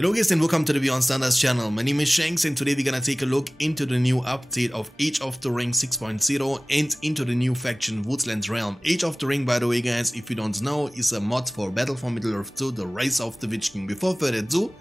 Hello guys and welcome to the Beyond Standards channel. My name is Shanks and today we're gonna take a look into the new update of Age of the Ring 6.0 and into the new faction Woodland Realm. Age of the Ring by the way guys, if you don't know, is a mod for Battle for Middle-earth 2, The Rise of the Witch King. Before further ado,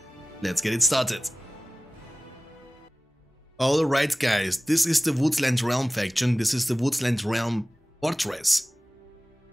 let's get it started. Alright guys, this is the Woodland Realm faction, this is the Woodland Realm fortress.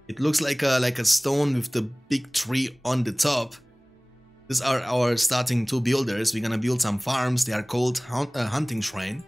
It looks like a, like a stone with the big tree on the top these are our starting two builders. We're gonna build some farms. They are called hunt uh, Hunting Shrine.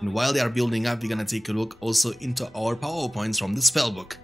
And while they are building up, we're gonna take a look also into our power points from the spellbook.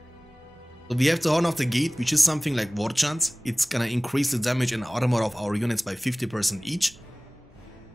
So we have the Horn of the Gate, which is something like War Chant. It's gonna increase the damage and armor of our units by 50% each.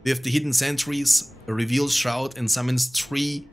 We have the Hidden Sentries, a Revealed Shroud, and summons three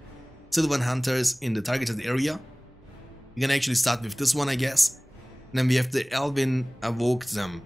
Sylvan Hunters in the targeted area. We can actually start with this one, I guess. And then we have the Elven Awoke Them.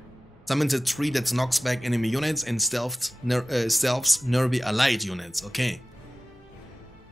Summons a tree that knocks back enemy units and stealths, ner uh, stealths nervy allied units. Okay.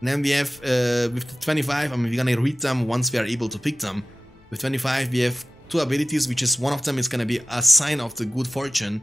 And then we have, uh, with the 25, I mean, we're gonna read them once we are able to pick them. With 25, we have two abilities, which is one of them is gonna be a sign of the good fortune.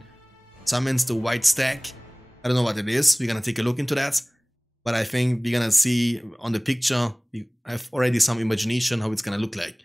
Summons the white stack. I don't know what it is. We're gonna take a look into that. But I think we're gonna see on the picture, we have already some imagination how it's gonna look like.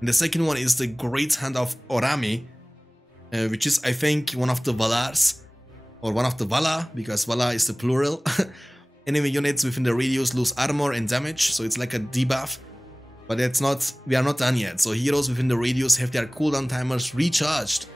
And the second one is the Great Hand of Oromë, uh, which is I think one of the Valars or one of the Vala because Vala is the plural. Enemy units within the radius lose armor and damage, so it's like a debuff. But that's not, we are not done yet. So heroes within the radius have their cooldown timers recharged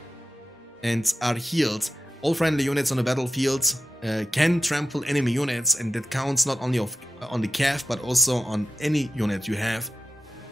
and are healed. All friendly units on the battlefield uh, can trample enemy units and that counts not only of, uh, on the Cav but also on any unit you have.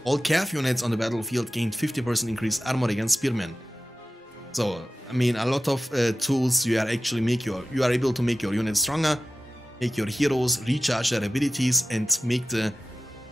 All Cav units on the battlefield gained 50% increased armor against spearmen. So, I mean, a lot of uh, tools you are actually make your, you are able to make your unit stronger, make your heroes recharge their abilities and make the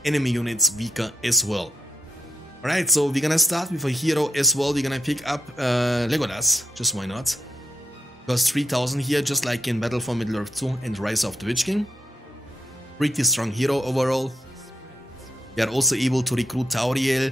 enemy units weaker as well. Alright, so we're gonna start with a hero as well, we're gonna pick up uh, Legolas, just why not. Cost 3000 here, just like in Battle for Middle-earth 2 and Rise of the Witch King. Pretty strong hero overall. We are also able to recruit Tauriel,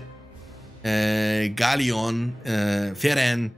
uh, Galion, uh, Feren,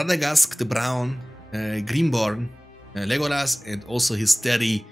Radagast the Brown, uh, Grimbeorn, uh, Legolas, and also his daddy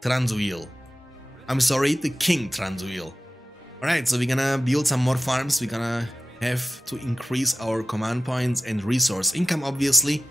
Thranduil. I'm sorry, the King Thranduil. Alright, so we're gonna build some more farms, we're gonna have to increase our command points and resource income obviously.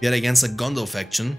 We are against a Gondor faction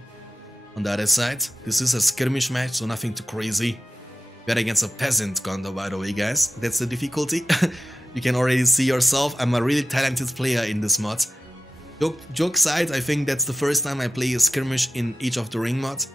on the other side. This is a skirmish match, so nothing too crazy. We are against a peasant Gondor by the way guys, that's the difficulty. You can already see yourself, I'm a really talented player in this mod. Joke, joke side, I think that's the first time I play a skirmish in Age of the Ring mod.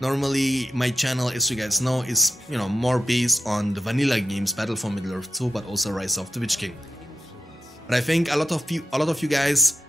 Normally, my channel, as you guys know, is, you know, more based on the vanilla games, Battle for Middle-earth 2, but also Rise of the Witch King. But I think a lot of you, a lot of you guys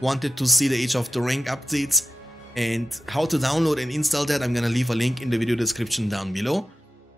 wanted to see the Age of the Ring updates and how to download and install that, I'm gonna leave a link in the video description down below.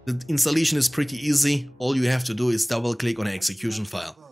The installation is pretty easy, all you have to do is double click on an execution file.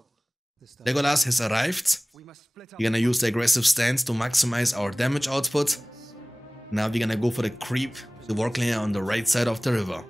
Legolas has arrived, we're gonna use the aggressive stance to maximize our damage output. Now we're gonna go for the creep, the Warg lair on the right side of the river.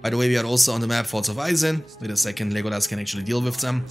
By the way, we are also on the map Fords of Isen, with a second Legolas can actually deal with them.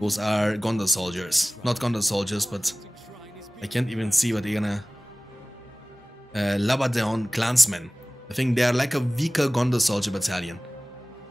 Those are Gondor soldiers, not Gondor soldiers, but I can't even see what they're gonna... Uh, Lamedon clansmen. I think they are like a weaker Gondor soldier battalion.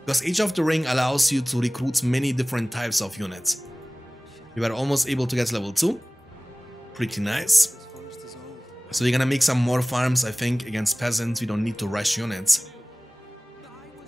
Because Age of the Ring allows you to recruit many different types of units. We were almost able to get level 2. Pretty nice. So we're gonna make some more farms, I think, against peasants. We don't need to rush units.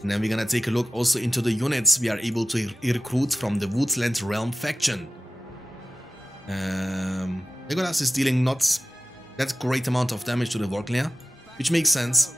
And then we're gonna take a look also into the units we are able to recruit from the Woodland Realm faction. Um, is dealing not that great amount of damage to the Warg lair, which makes sense.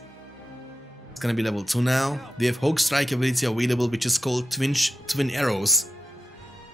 It's gonna be level 2 now. We have Hawk Strike ability available which is called Twin, Twin Arrows.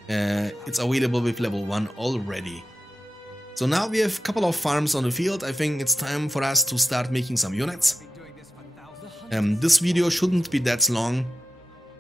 Uh, it's available with level 1 already. So now we have a couple of farms on the field, I think it's time for us to start making some units. Um, this video shouldn't be that long,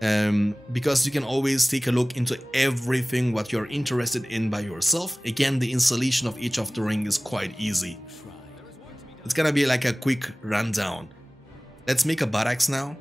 um, because you can always take a look into everything what you're interested in by yourself. Again, the installation of Age of the Ring is quite easy. It's gonna be like a quick rundown. Let's make a barracks now.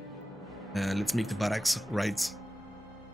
Uh, let's make the barracks right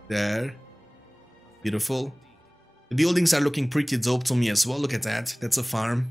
there. Beautiful. The buildings are looking pretty dope to me as well. Look at that. That's a farm.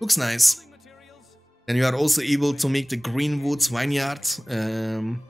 Looks nice. Then you are also able to make the Greenwoods vineyard. Um,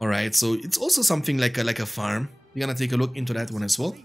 Alright, so it's also something like a, like a farm. We're gonna take a look into that one as well.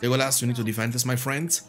Legolas, you need to defend this, my friend.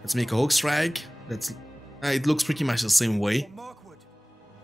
Let's make a Hawk Strike. That's, uh, it looks pretty much the same way.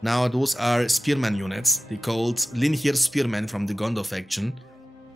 Now those are Spearman units. They called Linhir spearmen from the Gondor faction.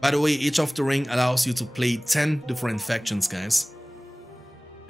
By the way, Age of the Ring allows you to play 10 different factions, guys.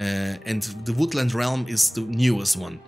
Uh, and the Woodland Realm is the newest one.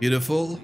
Beautiful.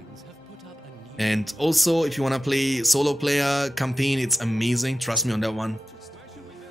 And also, if you want to play solo player campaign, it's amazing. Trust me on that one.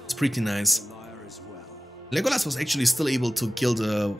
It's pretty nice. Legolas was actually still able to kill the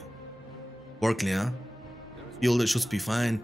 Orclia. Fielder should be fine.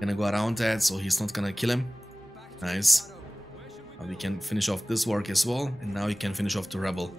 Gonna go around that, so he's not gonna kill him. Nice. Now we can finish off this work as well, and now we can finish off the rebel.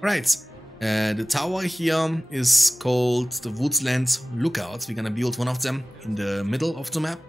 Right. Uh, the tower here is called the Woodsland Lookout. We're gonna build one of them in the middle of the map.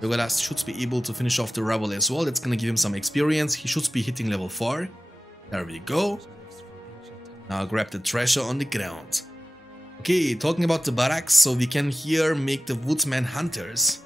Legolas should be able to finish off the rebel as well. That's gonna give him some experience. He should be hitting level 4. There we go. Now grab the treasure on the ground. Okay, talking about the barracks, so we can here make the woodsman hunters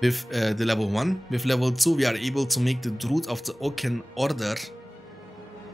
with uh, the level 1. With level 2 we are able to make the Druid of the Oaken Order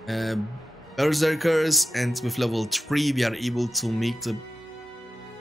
uh, Berserkers and with level 3 we are able to make the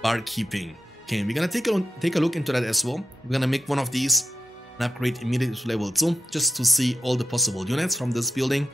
Barkeeping. Okay, we're gonna take a, take a look into that as well. We're gonna make one of these and upgrade immediately to level 2 just to see all the possible units from this building.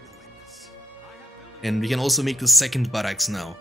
And we can also make the second barracks now.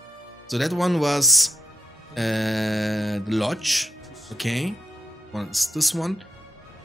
So that one was uh, the lodge. Okay, once this one.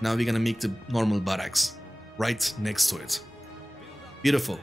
Now we're gonna make the normal barracks right next to it. Beautiful.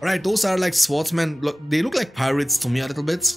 Alright, those are like swordsmen. Look, they look like pirates to me a little bit.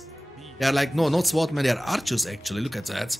They are like, no, not swordsmen, they are archers actually. Look at that.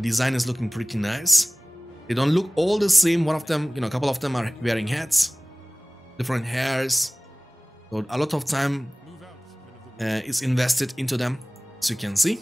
Design is looking pretty nice. They don't look all the same. One of them, you know, a couple of them are wearing hats. Different hairs. So a lot of time is invested into them, as you can see.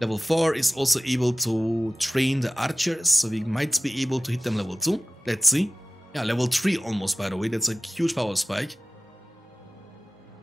Level 4 is also able to train the archers, so we might be able to hit them level 2. Let's see. Yeah, level 3 almost, by the way. That's a huge power spike.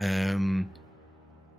Um,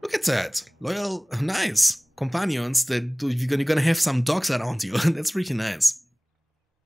look at that. Loyal, nice. Companions that you're gonna have some dogs around you. That's pretty nice.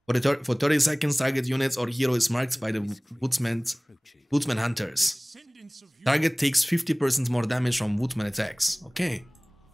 For, the for 30 seconds, target units or hero is marked by the woodsman, woodsman hunters. Target takes 50% more damage from woodman attacks. Okay.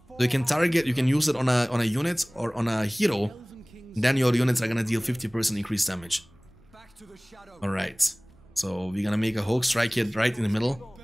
So you can target, you can use it on a on a unit or on a hero. Then your units are gonna deal 50% increased damage. Alright. So we're gonna make a Hawk Strike here right in the middle.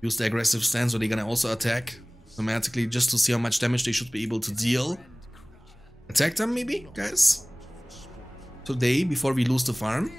Use the aggressive stance so they're gonna also attack automatically just to see how much damage they should be able to deal. Attack them maybe, guys? Today, before we lose the farm.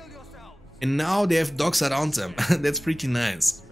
And now they have dogs around them. That's pretty nice.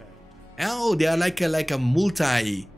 Oh, they are like a like a multi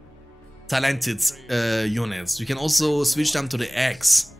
talented uh, units. You can also switch them to the X.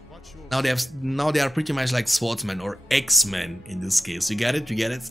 Now they have now they are pretty much like swordsmen or X-men in this case. You get it? You get it?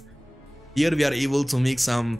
Here we are able to make some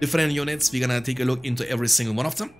different units. We're gonna take a look into every single one of them.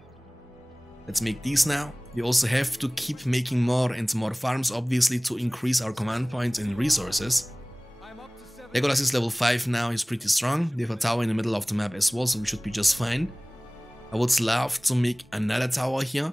Let's make these now. We also have to keep making more and more farms, obviously, to increase our command points and resources. Legolas is level 5 now, he's pretty strong. They have a tower in the middle of the map as well, so we should be just fine. I would love to make another tower here.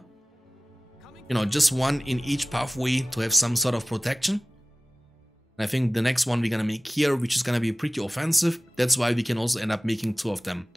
You know, just one in each pathway to have some sort of protection. And I think the next one we're gonna make here, which is gonna be pretty offensive. That's why we can also end up making two of them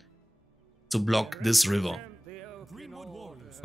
to block this river.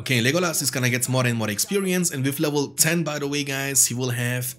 Okay, Legolas is gonna get more and more experience, and with level 10, by the way, guys, he will have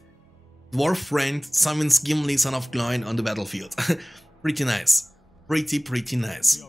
Dwarf friend summons Gimli, son of Gloin, on the battlefield. pretty nice. Pretty, pretty nice.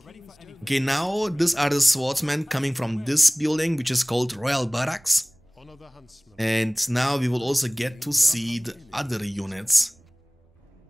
Okay, now these are the swordsmen coming from this building, which is called Royal Barracks. And now we will also get to see the other units.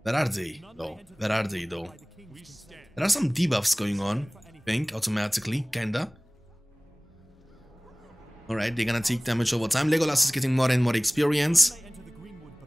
Where are they, though? Where are they, though? There are some debuffs going on, I think, automatically, kinda. Alright, they're gonna take damage over time. Legolas is getting more and more experience.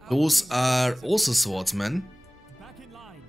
Those are also swordsmen.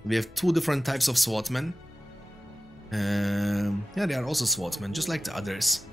We have two different types of swordsmen. Um, yeah, they are also swordsmen, just like the others.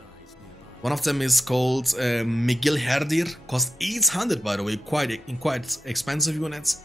One of them is called uh, Miguel Herdir, cost 800 by the way, quite in quite expensive units.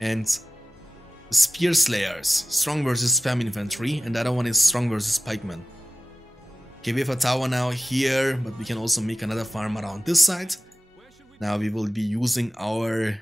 And Spear Slayers, strong versus spam infantry, and the other one is strong versus pikemen. Okay, we have a tower now here, but we can also make another farm around this side. Now we will be using our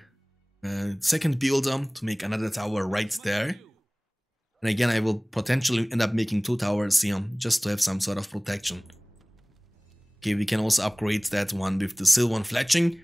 uh, second builder to make another tower right there. And again, I will potentially end up making two towers here, just to have some sort of protection. Okay, we can also upgrade that one with the Sylvan Fletching,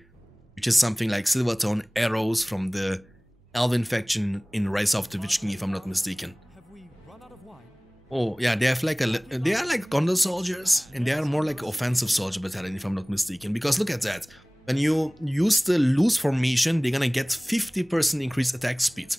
which is something like Silverthorn arrows from the Elven faction in Rise of the Witch King, if I'm not mistaken. Oh, yeah, they have like a... They are like Gondor soldiers, and they are more like offensive soldier battalion, if I'm not mistaken. Because look at that. When you use the loose formation, they're gonna get 50% increased attack speed.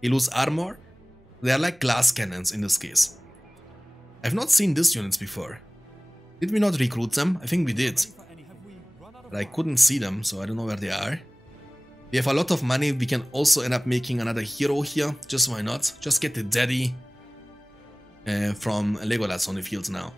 They lose armor. They are like glass cannons in this case. I've not seen these units before. Did we not recruit them? I think we did. But I couldn't see them, so I don't know where they are. We have a lot of money, we can also end up making another hero here, just why not? Just get the daddy uh, from Legolas on the field now.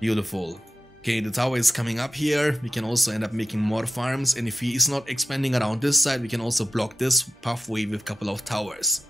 Beautiful. Okay, the tower is coming up here. We can also end up making more farms. And if he is not expanding around this side, we can also block this pathway with a couple of towers.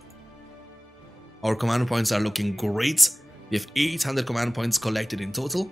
Our command points are looking great. We have 800 command points collected in total.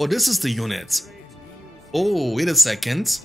Oh, this is the unit. Oh, wait a second.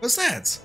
What's that?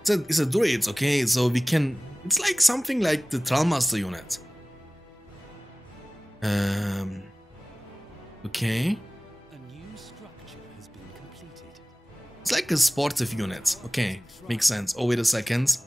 It's a, it's a druid, okay, so we can... It's like something like the Trollmaster unit. Um, okay. It's like a sportive unit. Okay, makes sense. Oh, wait a second.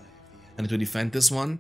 I need to defend this one.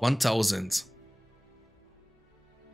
1000.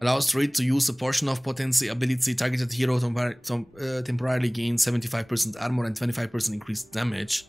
Allows Druid to use a portion of potency ability targeted hero to uh, temporarily gain 75% armor and 25% increased damage.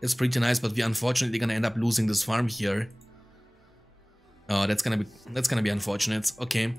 It's pretty nice, but we're unfortunately gonna end up losing this farm here. Oh, that's gonna be that's gonna be unfortunate. Okay.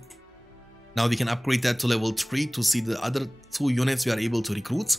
Now we can upgrade that to level 3 to see the other two units we are able to recruit.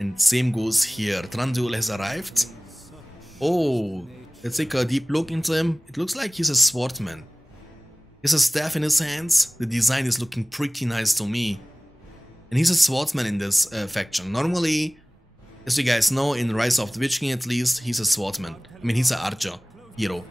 And same goes here. Thranduil has arrived. Oh, let's take a deep look into him. It looks like he's a swordsman. He has a staff in his hands. The design is looking pretty nice to me. And he's a swordsman in this uh, faction. Normally, as you guys know, in Rise of the Witch King at least, he's a swordsman. I mean, he's an archer hero.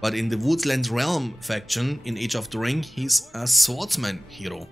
But in the Woodland Realm faction in Age of the Ring, he's a swordsman hero.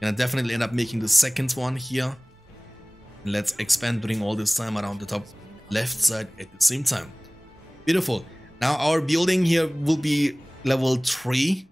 Gonna definitely end up making the second one here. Let's expand during all this time around the top left side at the same time. Beautiful. Now our building here will be level 3.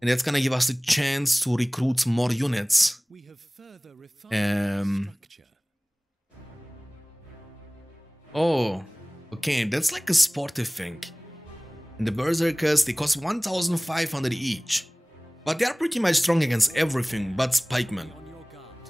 And that's gonna give us the chance to recruit more units. Um, oh, okay, that's like a sportive thing. And the Berserkers, they cost 1500 each. But they are pretty much strong against everything but pikemen.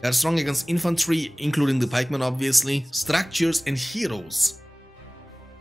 They are strong against infantry, including the pikemen obviously, structures and heroes.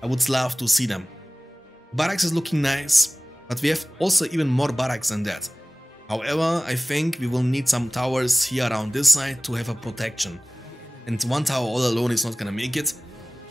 I would love to see them. Barracks is looking nice, but we have also even more barracks than that. However, I think we will need some towers here around this side to have a protection. And one tower all alone is not gonna make it.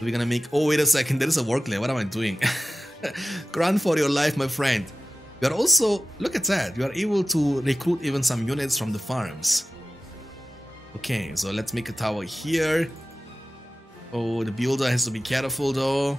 We're gonna make... Oh, wait a second, there is a work layer. What am I doing? Run for your life, my friend. You are also, look at that, you are able to recruit even some units from the farms. Okay, so let's make a tower here. Oh, the builder has to be careful though.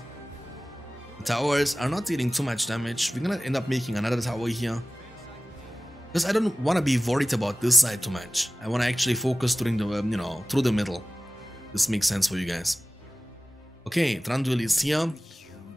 The towers are not dealing too much damage. We're gonna end up making another tower here. Because I don't want to be worried about this side too much. I want to actually focus during the, um, you know, through the middle. This makes sense for you guys. Okay, Thranduil is here.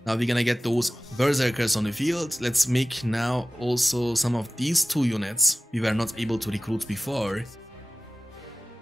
Now we're gonna get those berserkers on the field. Let's make now also some of these two units we were not able to recruit before.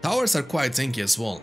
Towers are quite tanky as well.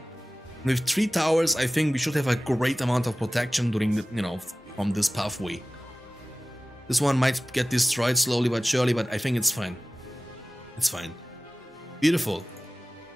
With three towers, I think we should have a great amount of protection during the, you know, from this pathway. This one might get destroyed slowly but surely, but I think it's fine. It's fine. Beautiful.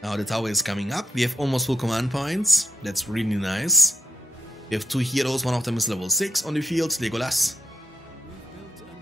Now the tower is coming up. We have almost full command points. That's really nice. We have two heroes, one of them is level 6 on the field, Legolas.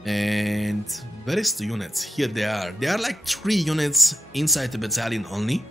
And where is the units? Here they are. There are like three units inside the battalion only.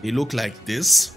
They look like this.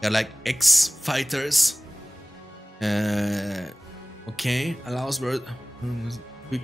They're like ex-fighters. Uh, okay, allows bird quick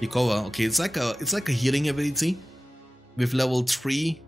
recover. Okay, it's like a it's like a healing ability. With level 3,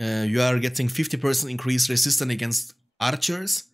uh, you are getting 50% increased resistance against archers.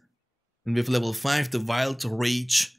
And with level 5, the Wild Rage.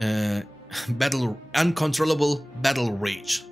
Uh, battle uncontrollable battle rage.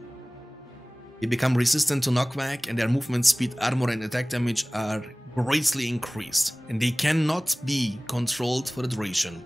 They become resistant to knockback and their movement speed, armor and attack damage are greatly increased and they cannot be controlled for the duration.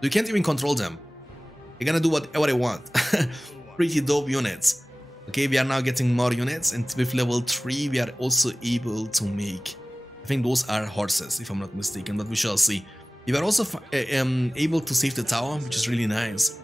You can't even control them. They're gonna do whatever they want. Pretty dope units. Okay, we are now getting more units and with level 3 we are also able to make, I think those are horses if I'm not mistaken, but we shall see. We are also uh, um, able to save the tower, which is really nice.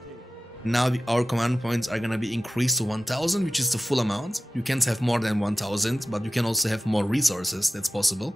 Now our command points are gonna be increased to 1000, which is the full amount. You can't have more than 1000, but you can also have more resources, that's possible.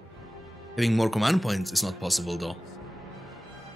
Having more command points is not possible though.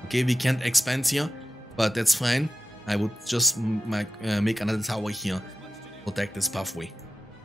Okay, we can't expand here, but that's fine. I would just make, uh, make another tower here, protect this pathway.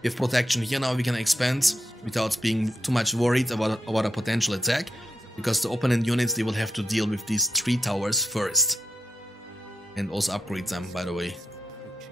With protection here now we can expand without being too much worried about, about a potential attack because the opponent units they will have to deal with these three towers first. And also upgrade them by the way.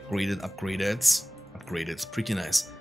Upgraded, upgraded, upgraded, pretty nice.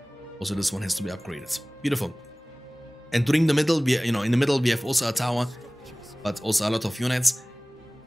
Also this one has to be upgraded. Beautiful. And during the middle, we, you know, in the middle we have also a tower, but also a lot of units.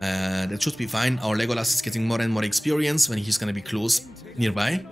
Uh, that should be fine. Our Legolas is getting more and more experience when he's gonna be close nearby.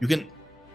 You can,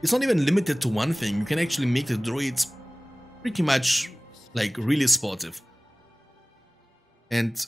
it's not even limited to one thing. You can actually make the druids pretty much like really sportive. And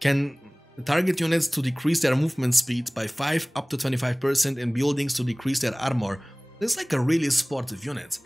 can target units to decrease their movement speed by 5 up to 25% and buildings to decrease their armor. It's like a really sportive unit.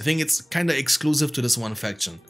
I think it's kinda exclusive to this one faction.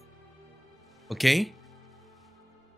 Okay?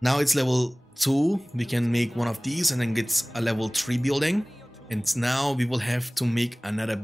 Now it's level 2, we can make one of these and then get a level 3 building. And now we will have to make another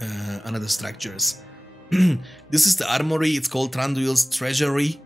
uh, another structures. this is the armory, it's called Thranduil's Treasury.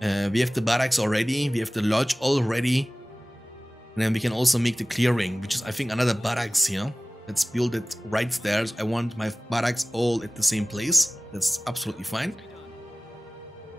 Uh, we have the barracks already, we have the lodge already. And then we can also make the clearing, which is I think another barracks here. Let's build it right there. I want my barracks all at the same place. That's absolutely fine.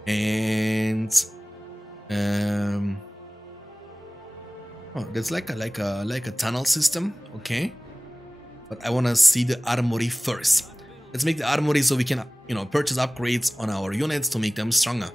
And um Oh, that's like a like a like a tunnel system, okay. But I wanna see the armory first. Let's make the armory so we can, you know, purchase upgrades on our units to make them stronger.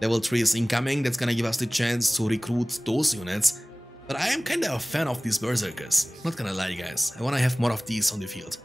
Level 3 is incoming, that's gonna give us the chance to recruit those units. But I am kinda a fan of these berserkers, not gonna lie guys, I wanna have more of these on the field.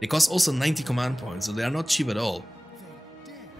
They cost also 90 command points, so they are not cheap at all.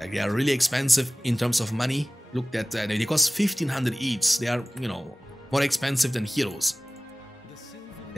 Like they are really expensive in terms of money. Look at that, they cost 1500 each, they are, you know, more expensive than heroes.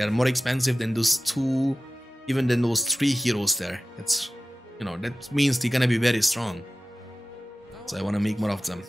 They are more expensive than those two even than those three heroes there. That's, you know, that means they're gonna be very strong. So I want to make more of them.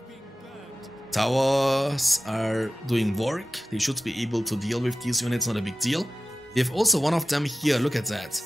Towers are doing work. They should be able to deal with these units, not a big deal. We have also one of them here, look at that.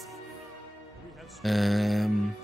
Um,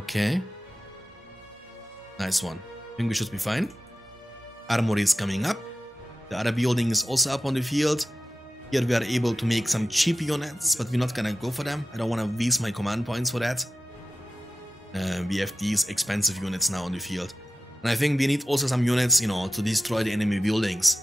okay. Nice one. I think we should be fine. Armory is coming up. The other building is also up on the field. Here we are able to make some cheap units, but we're not gonna go for them. I don't wanna waste my command points for that. Uh, we have these expensive units now on the field. And I think we need also some units, you know, to destroy the enemy buildings.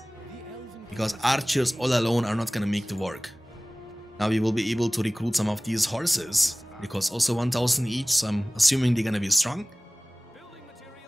Because archers all alone are not gonna make the work. Now we will be able to recruit some of these horses. Because also 1000 each, so I'm assuming they're gonna be strong.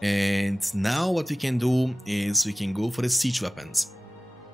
And now what we can do is we can go for the siege weapons.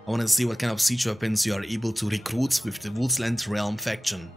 I want to see what kind of siege weapons you are able to recruit with the Woodsland Realm faction.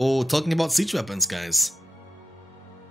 Oh, talking about siege weapons, guys.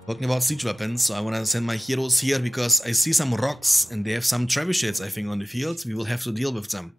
Talking about siege weapons, so I want to send my heroes here because I see some rocks and they have some trebuchets, I think, on the field. We will have to deal with them.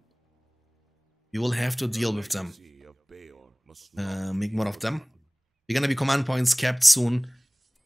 We will have to deal with them. Uh, make more of them. We're gonna be command points capped soon,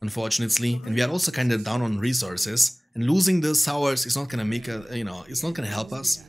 unfortunately. And we are also kind of down on resources. And losing the towers is not gonna make a, you know, it's not gonna help us.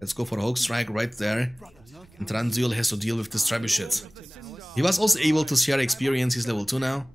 Let's go for a Hawk Strike right there. And Thranduil has to deal with this trebuchet. He was also able to share experience, he's level 2 now.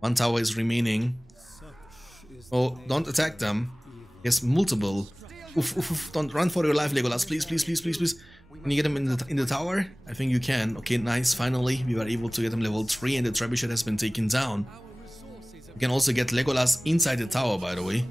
One tower is remaining. Oh, don't attack them. He has multiple. Oof, oof, oof, don't run for your life, Legolas. Please, please, please, please, please. Can you get him in the, in the tower? I think you can. Okay, nice. Finally, we were able to get him level 3 and the trebuchet has been taken down. You can also get Legolas inside the tower, by the way.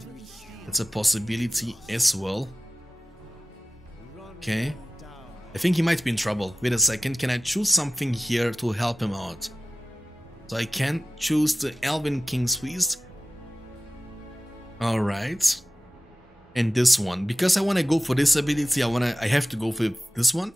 That's a possibility as well. Okay. I think he might be in trouble. Wait a second, can I choose something here to help him out? So I can choose the Elven King's Feast. Alright. and this one. Because I want to go for this ability, I wanna I have to go for this one.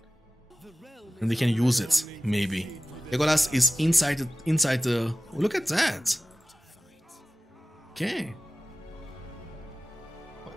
And they can use it, maybe. Legolas is inside the inside the oh, look at that. Okay.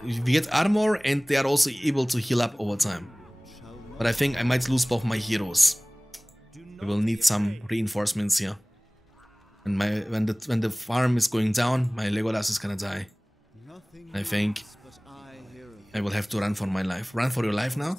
We get armor and they are also able to heal up over time. But I think I might lose both my heroes. We will need some reinforcements here. And my when the when the farm is going down, my Legolas is gonna die. I think I will have to run for my life. Run for your life now.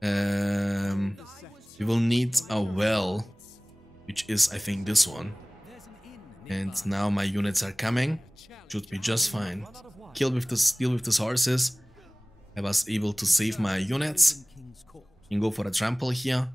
Um, we will need a well, which is I think this one. And now my units are coming. Should be just fine. Kill with this deal with these horses. I was able to save my units. Can go for a trample here.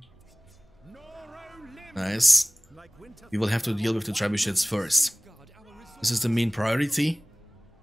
Nice. We will have to deal with the trebuchets first. This is the main priority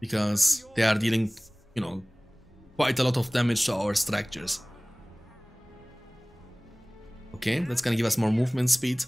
because they are dealing, you know, quite a lot of damage to our structures. Okay, that's gonna give us more movement speed.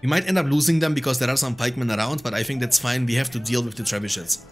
We might end up losing them because there are some pikemen around, but I think that's fine. We have to deal with the trebuchets.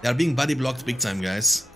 They are being body blocked big time, guys.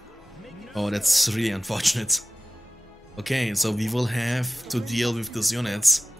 Oh, that's really unfortunate. Okay, so we will have to deal with these units.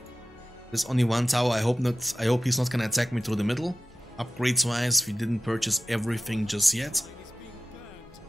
There's only one tower. I hope not. I hope he's not gonna attack me through the middle. Upgrades wise, we didn't purchase everything just yet.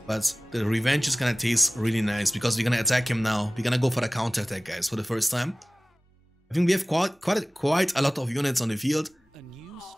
But the revenge is gonna taste really nice because we're gonna attack him now. We're gonna go for a counter attack, guys, for the first time. I think we have quite quite quite a lot of units on the field,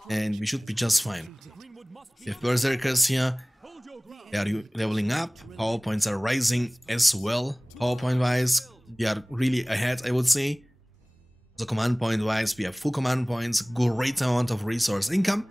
and we should be just fine. We have berserkers here. They are leveling up. Power points are rising as well. PowerPoint wise, we are really ahead, I would say. So command point wise, we have full command points, great amount of resource income.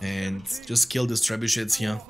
And just kill these trebuchets here.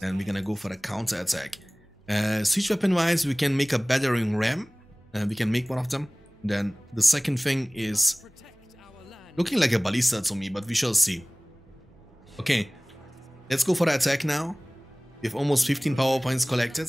And we're gonna go for a counter attack. Uh, weapon wise, we can make a battering ram. Uh, we can make one of them. Then the second thing is looking like a ballista to me, but we shall see. Okay, let's go for the attack now. We have almost 15 power points collected.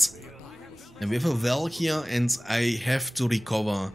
And we have a well here and I have to recover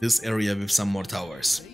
this area with some more towers.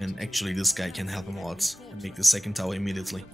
And actually this guy can help him out and make the second tower immediately.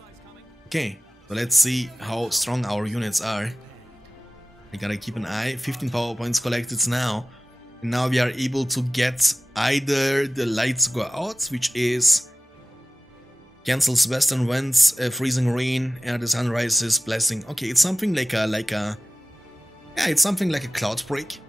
Okay, so let's see how strong our units are. I gotta keep an eye, 15 power points collected now. And now we are able to get either the lights go out, which is cancels western winds, uh, freezing rain, and the sun rises, blessing. Okay, it's something like a, like a, yeah, it's something like a cloud break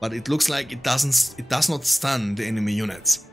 but it looks like it doesn't it does not stun the enemy units.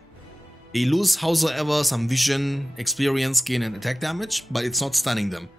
They lose howsoever some vision, experience, gain and attack damage, but it's not stunning them.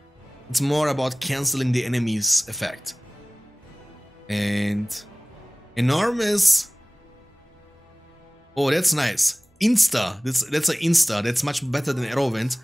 It's more about cancelling the enemy's effect. And enormous Oh that's nice. Insta. That's that's an insta. That's much better than arrow wind.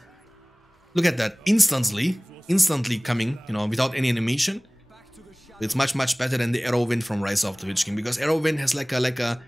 Look at that. Instantly. Instantly coming, you know, without any animation. It's much much better than the arrow wind from Rise of the Witch King because arrow wind has like a like a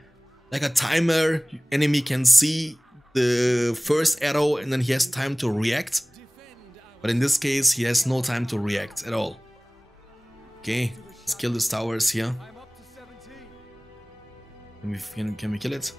like a timer. Enemy can see the first arrow and then he has time to react. But in this case, he has no time to react at all. Okay, let's kill these towers here. Can we, can, can we kill it?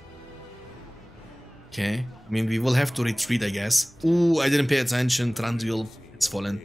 Okay, I mean, we will have to retreat, I guess. Ooh, I didn't pay attention. Thranduil, it's fallen.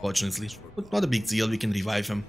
Fortunately. But not a big deal, we can revive him.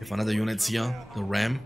If another unit's here, the ram.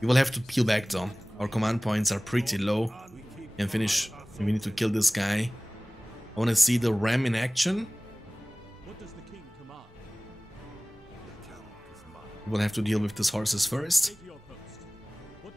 We will have to peel back though. Our command points are pretty low. And finish. We need to kill this guy. I want to see the ram in action. We will have to deal with these horses first.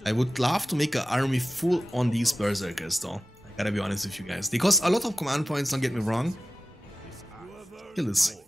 I would love to make an army full on these berserkers though. I gotta be honest with you guys. They cost a lot of command points, don't get me wrong. Kill this.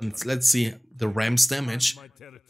And let's see the Ram's damage.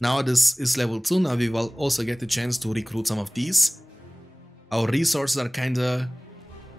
Now this is level 2, now we will also get the chance to recruit some of these. Our resources are kinda...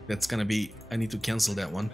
That's gonna be... I need to cancel that one.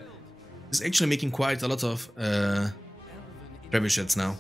It's actually making quite a lot of uh, trebuchets now.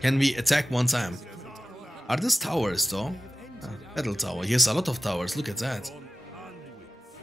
Can we attack one time? Are these towers though? Uh, battle tower. Yes, a lot of towers. Look at that.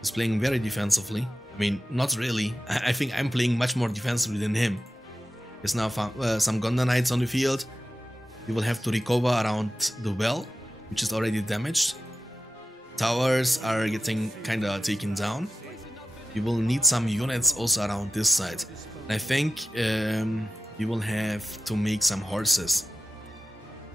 He's playing very defensively. I mean, not really. I, I think I'm playing much more defensively than him. There's now uh, some Gondor Knights on the field. You will have to recover around the well, which is already damaged. Towers are getting kinda taken down. you will need some units also around this side. And I think um, you will have to make some horses.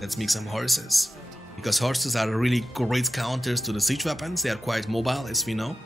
Let's make some horses. Because horses are really great counters to the siege weapons. They are quite mobile, as we know.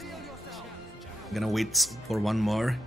I'm gonna wait for one more.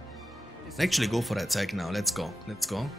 Actually go for attack now. Let's go. Let's go.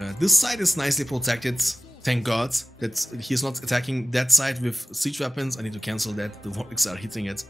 Uh, this side is nicely protected. Thank God that he's not attacking that side with siege weapons. I need to cancel that. The Warwicks are hitting it.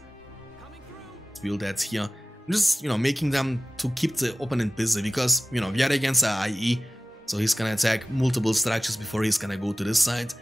Let's build that here. I'm just, you know, making them to keep the opponent busy because, you know, we are against a IE. So he's gonna attack multiple structures before he's gonna go to this side.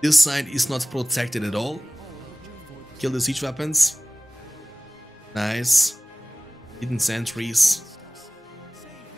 This side is not protected at all. Kill the siege weapons. Nice. Hidden sentries.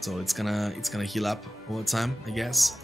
So it's gonna it's gonna heal up over time, I guess.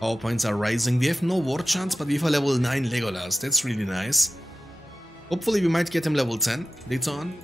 Power points are rising. We have no war chance, but we have a level 9 Legolas. That's really nice. Hopefully we might get him level 10 later on.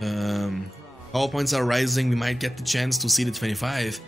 Um, power points are rising. We might get the chance to see the 25.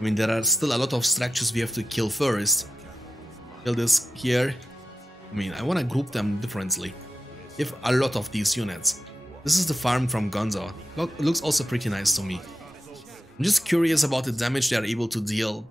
I mean, there are still a lot of structures we have to kill first. Kill this here. I mean, I want to group them differently. If a lot of these units. This is the farm from Gondor. Look, looks also pretty nice to me. I'm just curious about the damage they are able to deal.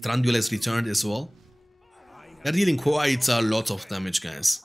Thranduil has returned as well. They're dealing quite a lot of damage, guys.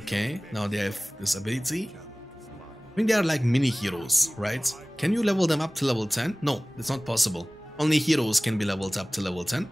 Okay, now they have this ability. I think they are like mini heroes, right? Can you level them up to level 10? No, it's not possible. Only heroes can be leveled up to level 10.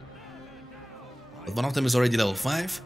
But one of them is already level 5.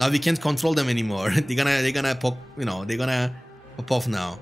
Now we can't control them anymore. they're gonna they're gonna pop you know, they're gonna pop off now.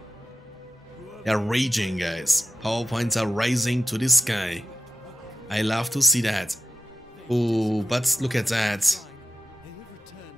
They're raging guys. Power points are rising to the sky. I love to see that. Oh, but look at that.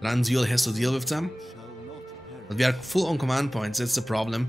Thranduil has to deal with them. But we are full on command points, that's the problem.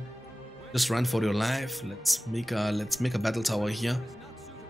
Just run for your life. Let's make a let's make a battle tower here.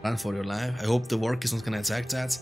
Run for your life. I hope the work is not gonna attack that.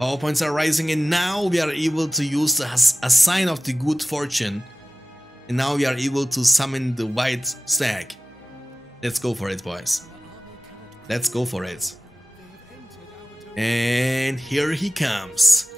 Power points are rising and now we are able to use a, a sign of the good fortune. And now we are able to summon the white stag. Let's go for it, boys. Let's go for it. And here he comes.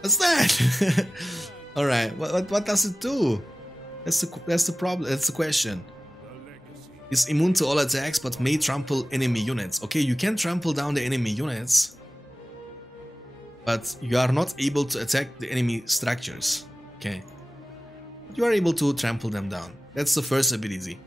What's that? Alright, what, what, what does it do? That's the, that's the problem, that's the question. It's immune to all attacks but may trample enemy units. Okay, you can trample down the enemy units. But you are not able to attack the enemy structures. Okay. You are able to trample them down. That's the first ability.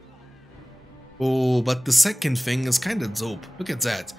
Oh, but the second thing is kinda dope. Look at that.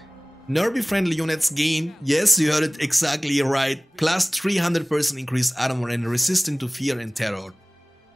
Nerby friendly units gain, yes you heard it exactly right, plus 300% increased armor and resistant to fear and terror.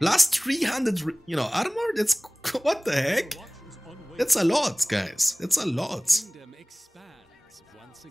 Plus 300, you know, armor? That's, what the heck? That's a lot, guys. That's a lot.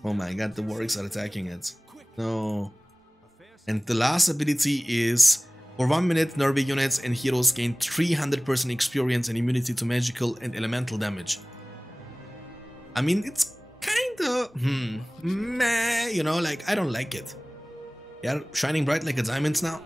Oh my god, the warriors are attacking it. No. And the last ability is for 1 minute, Nerby units and heroes gain 300% experience and immunity to magical and elemental damage. I mean, it's kinda, hmm, meh, you know, like, I don't like it. Are shining bright like a diamond now.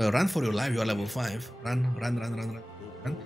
Uh, run for your life, you are level 5. Run, run, run, run, run. run.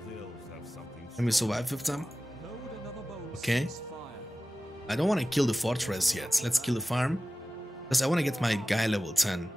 Let me survive with them. Okay. I don't want to kill the fortress yet. Let's kill the farm. Because I want to get my guy level 10.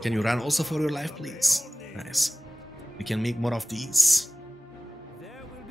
Can you run also for your life, please? Nice. We can make more of these.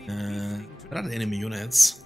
Uh, where are enemy units?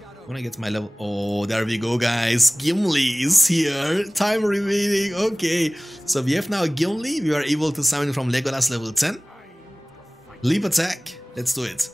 I want to get my level... Oh, there we go, guys. Gimli is here. Time remaining. Okay. So we have now Gimli. We are able to summon from Legolas level 10. Leap attack. Let's do it.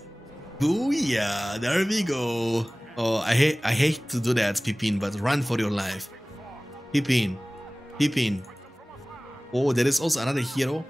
Booyah. There we go. Oh, I hate I hate to do that, Pippin, but run for your life. Pippin. Pippin. Oh, there is also another hero.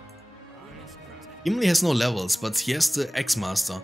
Gimli has no levels, but he has the Axe Master.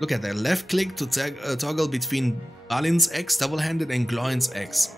Look at that, left click to uh, toggle between Balin's X double-handed and Gloin's X,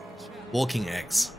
Walking X.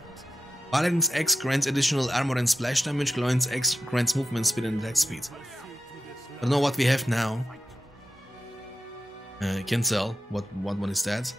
Balin's X grants additional armor and splash damage, Gloin's X grants movement speed and attack speed. I don't know what we have now. Uh, can tell what what one is that.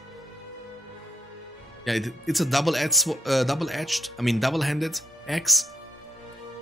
Yeah, it, it's a double-edged, uh, double-edged. I mean, double-handed X.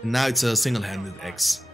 And now it's a single-handed X.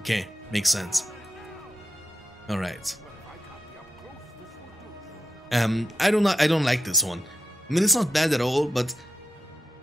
Okay, makes sense. All right. Um, I don't know. I don't like this one. I mean, it's not bad at all, but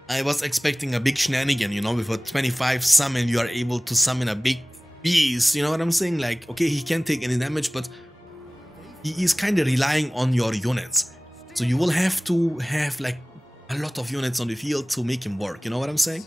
I was expecting a big shenanigan, you know, with a 25 summon you are able to summon a big beast, you know what I'm saying? Like, okay, he can't take any damage, but he is kind of relying on your units. So you will have to have like a lot of units on the field to make him work, you know what I'm saying?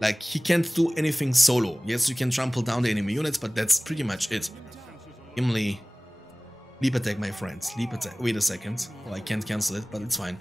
Like, he can't do anything solo. Yes, you can trample down the enemy units, but that's pretty much it. Gimli. Leap attack, my friends. Leap attack. Wait a second. Well, I can't cancel it, but it's fine.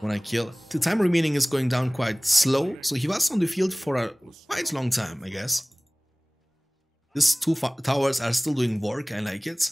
When I kill... The time remaining is going down quite slow, so he was on the field for a quite long time, I guess. These two towers are still doing work, I like it.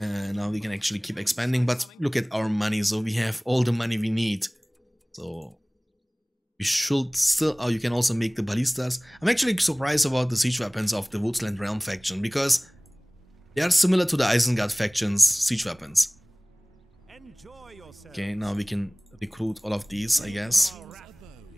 And now we can actually keep expanding, but look at our money, so we have all the money we need. So we should still, oh you can also make the ballistas. I'm actually surprised about the siege weapons of the Woodsland Realm faction, because they are similar to the Isengard faction's siege weapons. Okay, now we can recruit all of these, I guess.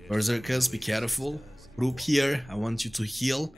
Berserkers, be careful. Group here, I want you to heal.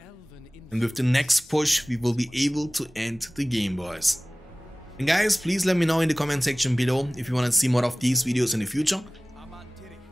And with the next push, we will be able to end the game, boys. And guys, please let me know in the comment section below if you want to see more of these videos in the future.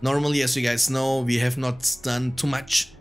Normally, as you guys know, we have not done too much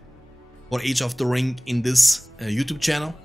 for Age of the Ring in this uh, YouTube channel.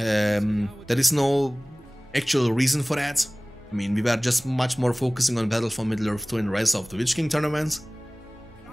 Um, there is no actual reason for that. I mean, we were just much more focusing on Battle for Middle-earth 2 and Rise of the Witch King tournaments.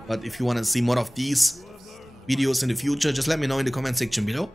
But if you want to see more of these videos in the future, just let me know in the comment section below.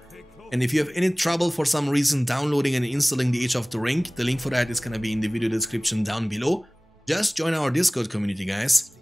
And if you have any trouble for some reason downloading and installing the Age of the Ring, the link for that is gonna be in the video description down below. Just join our Discord community, guys.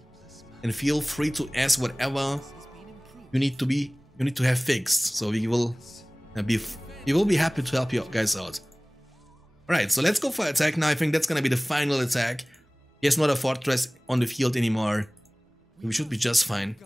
And feel free to ask whatever you need to be you need to have fixed. So we will uh, be we will be happy to help you guys out. Alright, so let's go for attack now. I think that's gonna be the final attack. Here's not a fortress on the field anymore. We should be just fine.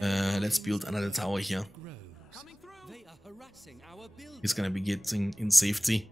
Uh, let's build another tower here. He's gonna be getting in safety.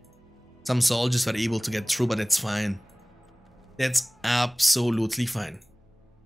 Some soldiers are able to get through, but that's fine. That's absolutely fine.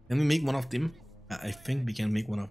Can we make one of them? I think we can make one of...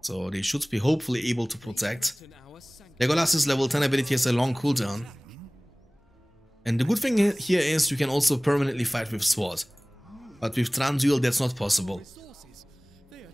So they should be hopefully able to protect. Legolas's level 10 ability has a long cooldown. And the good thing here is you can also permanently fight with Sword. But with Thranduil that's not possible.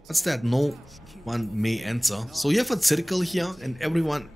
What's that? No one may enter. So you have a circle here and everyone...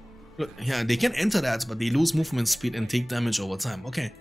Yeah, they can enter that, but they lose movement speed and take damage over time. Okay.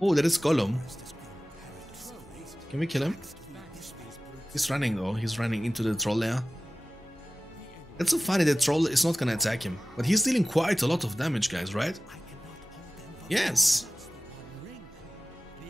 Oh, there is Gollum. Can we kill him? He's running though. He's running into the troll there. It's so funny that troll is not gonna attack him. But he's dealing quite a lot of damage, guys, right? Yes.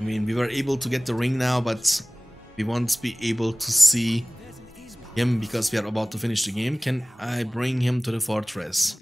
I mean, we were able to get the ring now, but we won't be able to see him because we are about to finish the game. Can I bring him to the fortress?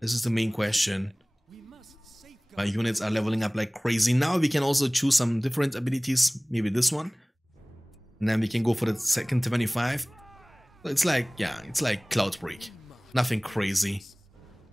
This is the main question. My units are leveling up like crazy. Now we can also choose some different abilities. Maybe this one. And then we can go for the second 25. it's like, yeah, it's like Cloudbreak. Nothing crazy.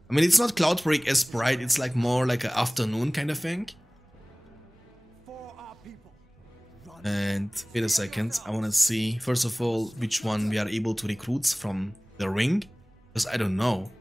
I mean, it's not Cloudbreak as bright. It's like more like an afternoon kind of thing. And wait a second, I want to see, first of all, which one we are able to recruit from the ring. Because I don't know.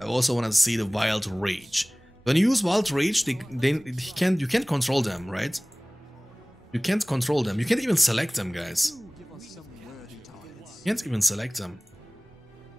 I also want to see the Wild Rage. When you use Wild Rage, they, they, he can't, you can't control them, right? You can't control them. You can't even select them, guys. You can't even select them.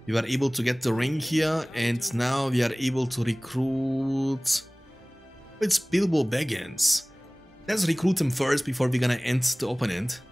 We are able to get the ring here, and now we are able to recruit... It's Bilbo Baggins. Let's recruit him first before we're gonna end the opponent.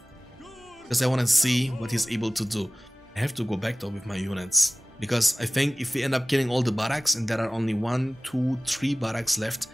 Because I wanna see what he's able to do. I have to go back though with my units. Because I think if we end up killing all the barracks and there are only one, two, three barracks left,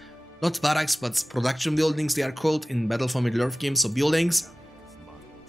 not barracks but production buildings they are called in Battle for Middle-earth games, so buildings,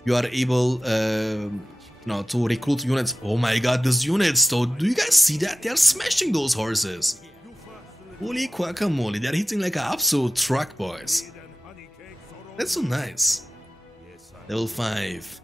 you are able uh, you know, to recruit units. Oh my god, these units though, do you guys see that? They are smashing those horses. Holy guacamole, they're hitting like an absolute truck, boys. That's so nice. Level 5.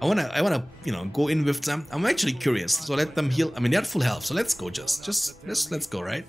I wanna, I wanna, you know, go in with them. I'm actually curious, so let them heal. I mean, they're full health, so let's go. Just, just, let's, let's go, right?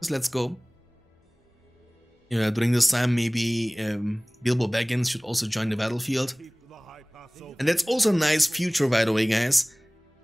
Just let's go. You know, during this time, maybe um, Bilbo Baggins should also join the battlefield. And that's also a nice future, by the way, guys.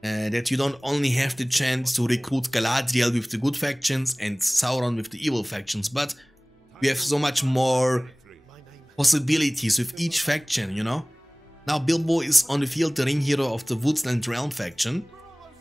Uh, that you don't only have the chance to recruit Galadriel with the good factions and Sauron with the evil factions, but we have so much more possibilities with each faction, you know? Now Bilbo is on the field, the ring hero of the Woodsland Realm faction.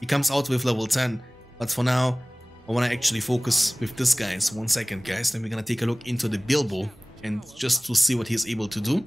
He comes out with level 10, but for now, I want to actually focus with this guy. So one second, guys. Then we're gonna take a look into the Bilbo and just to see what he's able to do.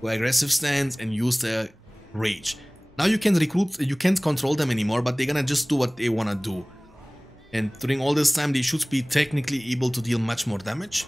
Go aggressive stance and use the rage. Now you can recruit, you can't control them anymore, but they're gonna just do what they wanna do. And during all this time, they should be technically able to deal much more damage.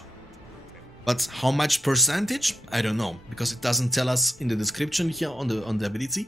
But how much percentage? I don't know, because it doesn't tell us in the description here on the on the ability.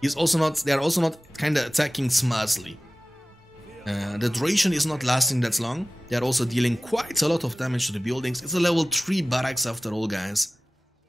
He's also not, they're also not kind of attacking smartly. Uh, the duration is not lasting that long. They're also dealing quite a lot of damage to the buildings. It's a level 3 barracks after all, guys.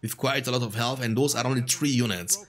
With quite a lot of health, and those are only 3 units.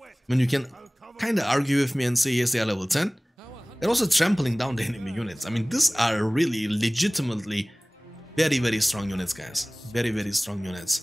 I mean, you can kinda argue with me and say, yes, they are level 10. They're also trampling down the enemy units. I mean, these are really legitimately very, very strong units, guys. Very, very strong units.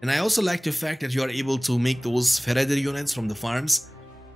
And I also like the fact that you are able to make those Fereder units from the farms.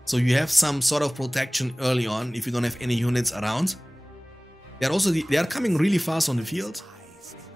So you have some sort of protection early on if you don't have any units around. They are also they are coming really fast on the field.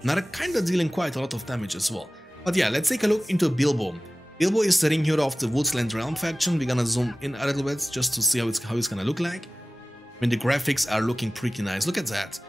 And are kind of dealing quite a lot of damage as well. But yeah, let's take a look into Bilbo. Bilbo is the ring hero of the Woodsland Realm faction. We're gonna zoom in a little bit just to see how it's how it's gonna look like. I mean, the graphics are looking pretty nice. Look at that.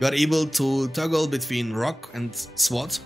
You are able to toggle between rock and sword.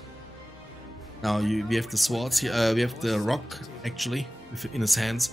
Now you, we have the swords here. Uh, we have the rock actually in his hands.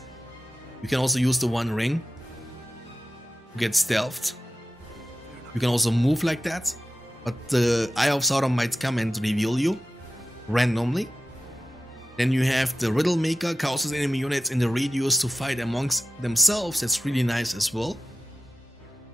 You can also use the one ring to get stealthed. You can also move like that, but the Eye of Sauron might come and reveal you randomly. Then you have the Riddle Maker, causes enemy units in the radius to fight amongst themselves. That's really nice as well.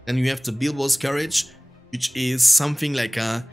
Then you have the Bilbo's Courage, which is something like a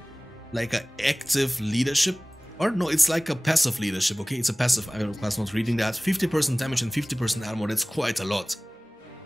like a active leadership. Or no, it's like a passive leadership, okay? It's a passive, I was not reading that. 50% damage and 50% armor, that's quite a lot.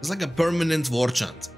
It's like a permanent war chant.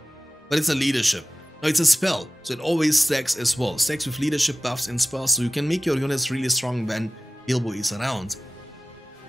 But it's a leadership. No, it's a spell, so it always stacks as well. Stacks with leadership buffs and spells, so you can make your units really strong when Bilbo is around.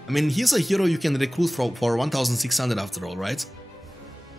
I mean, he's a hero you can recruit for, for 1600 after all, right?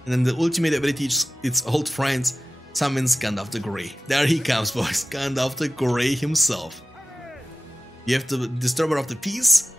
And then the ultimate ability, is its old friends, summons Gandalf the Grey. There he comes, boys. Gandalf the Grey himself. You have the Disturber of the Peace,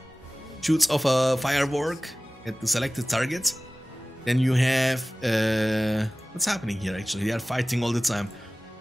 shoots off a firework at the selected target. Then you have... Uh, what's happening here, actually? They are fighting all the time.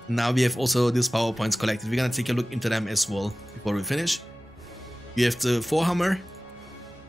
Now we have also these power points collected. We're gonna take a look into them as well before we finish. We have the Forehammer,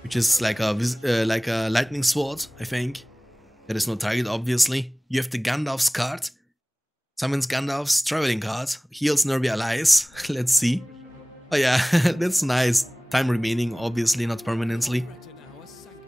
which is like a uh, like a lightning sword, I think. There is no target, obviously. You have the Gandalf's cart. Summons Gandalf's traveling cart. Heals nearby allies. Let's see. Oh yeah, that's nice. Time remaining, obviously, not permanently.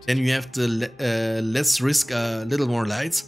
Then you have the uh, let's risk a little more light.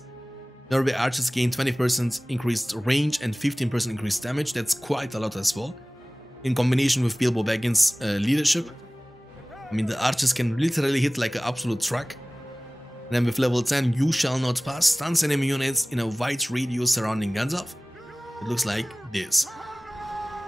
Nearby archers gain 20% increased range and 15% increased damage. That's quite a lot as well. In combination with Bilbo Baggins' uh, leadership. I mean, the archers can literally hit like an absolute truck. And then with level 10, you shall not pass, stuns enemy units in a wide radius surrounding Gandalf. It looks like this.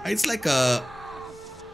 It's like a...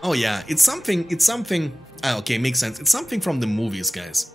Oh yeah, it's something, it's something... Ah, okay, makes sense. It's something from the movies, guys.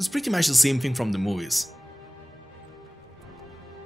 It's pretty much the same thing from the movies.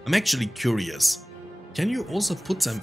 I'm actually curious. Can you also put them...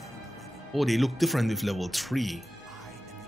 Oh, they look different with level 3.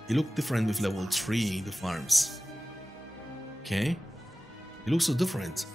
They look different with level 3, the farms. Okay. They look so different.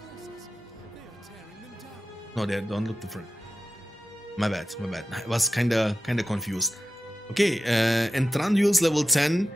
No, they don't look different. My bad, my bad. I was kinda kinda confused. Okay, uh, and Thranduil's level 10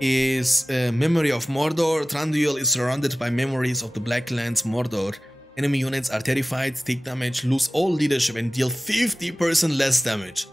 is uh, Memory of Mordor. Thranduil is surrounded by memories of the Blacklands Mordor. Enemy units are terrified, take damage, lose all leadership and deal 50% less damage.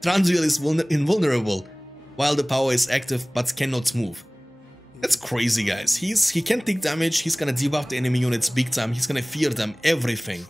Thranduil is invulnerable, while the power is active but cannot move. That's crazy, guys. He's He can't take damage, he's gonna debuff the enemy units big time, he's gonna fear them, everything.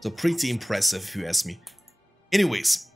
So pretty impressive if you ask me. Anyways,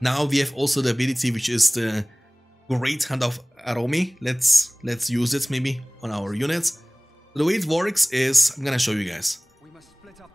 now we have also the ability which is the Great Hand of Oromë. Let's let's use it maybe on our units. The way it works is, I'm gonna show you guys.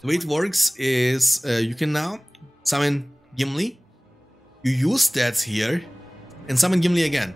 The way it works is uh, you can now summon Gimli. You use that here and summon Gimli again.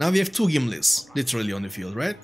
Now we have two Gimlis, literally on the field, right?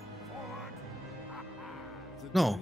No.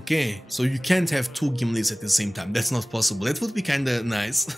Okay, so you can't have two Gimlis at the same time. That's not possible. That would be kinda nice.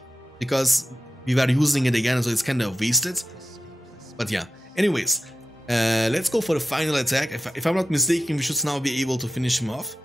because we were using it again, so it's kind of wasted. But yeah, anyways, uh, let's go for the final attack. If, if, I'm not mistaken, we should now be able to finish him off.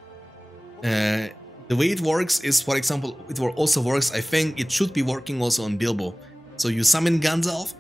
Uh, the way it works is, for example, it also works, I think it should be working also on Bilbo. So you summon Gandalf,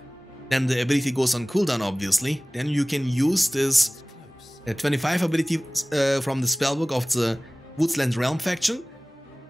then the ability goes on cooldown obviously, then you can use this uh, 25 ability uh, from the spellbook of the Woodsland Realm faction,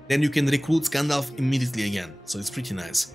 then you can recruit Gandalf immediately again, so it's pretty nice.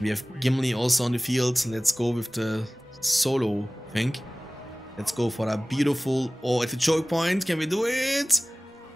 We have Gimli also on the field, let's go with the solo thing. Let's go for a beautiful, oh at the choke point, can we do it?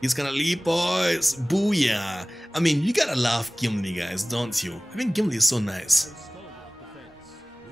He's gonna leap, boys. Booyah. I mean, you gotta love Gimli, guys, don't you? I mean, Gimli is so nice.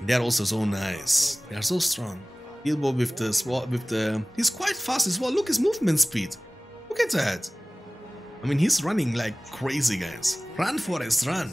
They're also so nice. They are so strong. Bilbo with the sword, with the... He's quite fast as well. Look his movement speed. Look at that. I mean, he's running like crazy, guys. Run, Forrest, run.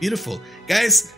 Beautiful. Guys,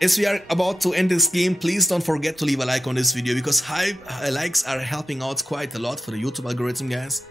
as we are about to end this game, please don't forget to leave a like on this video because high likes are helping out quite a lot for the YouTube algorithm, guys.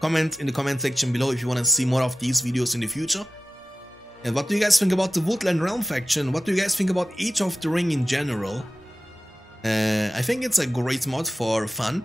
Comment in the comment section below if you want to see more of these videos in the future. And what do you guys think about the Woodland Realm faction? What do you guys think about Age of the Ring in general? Uh, I think it's a great mod for fun,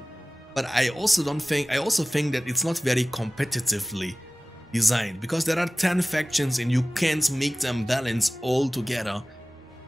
but I also don't think I also think that it's not very competitively designed because there are 10 factions and you can't make them balance all together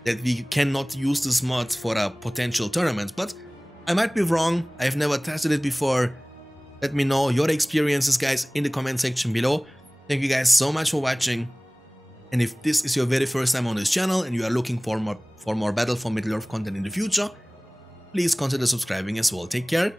that we cannot use this mod for a potential tournament but I might be wrong I've never tested it before let me know your experiences guys in the comment section below. Thank you guys so much for watching. And if this is your very first time on this channel and you are looking for more, for more Battle for Middle-earth content in the future, please consider subscribing as well. Take care,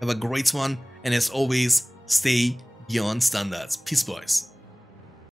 have a great one, and as always, stay beyond standards. Peace boys.